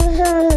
是不是？